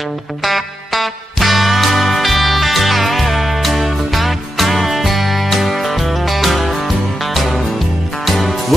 Where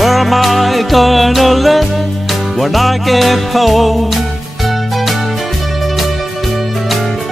am I gonna live when I get home?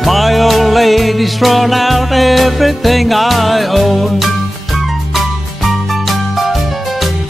My old lady's thrown out everything I own.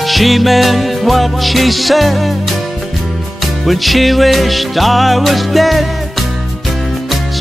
She meant what she said when she wished I was dead.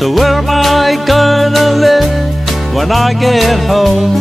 So where am I gonna live when I get home?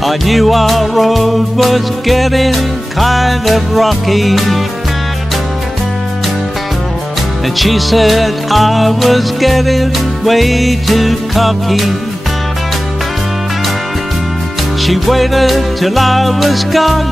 I knew our road was getting kind of rocky. And she said I was getting way too cocky. She waited till I was gone.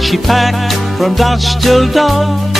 She packed from dusk till dawn.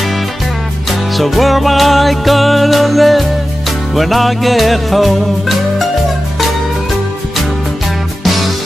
So where am I gonna live when I get home?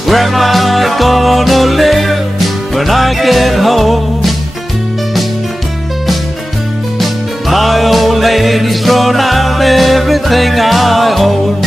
Where am I gonna live when I get home? My old lady's thrown out everything I own.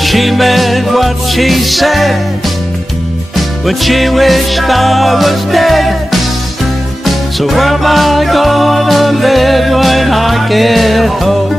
She meant what she said when she wished I was dead. So where am I gonna live when I get home?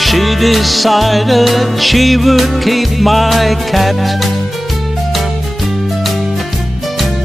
She decided she would keep my cat.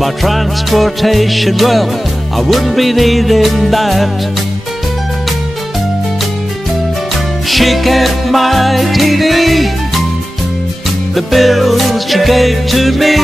My transportation, well, I wouldn't be needing that. She kept my TV, the bills she gave to me.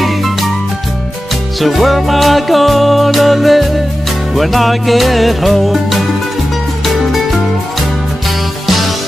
So where am I gonna live when I get home?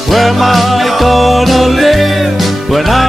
Where am I gonna live when I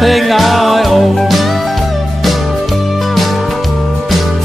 everything I own.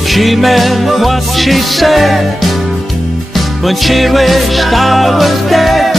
She meant what she said when she wished I was dead.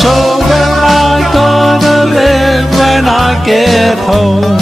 So where am I gonna live when I get home?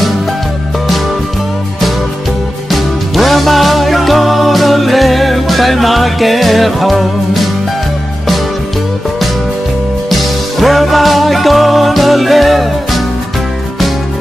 Where am I gonna live when I get home?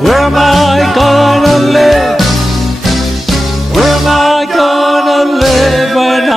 Where am I gonna live? Where am I gonna live when?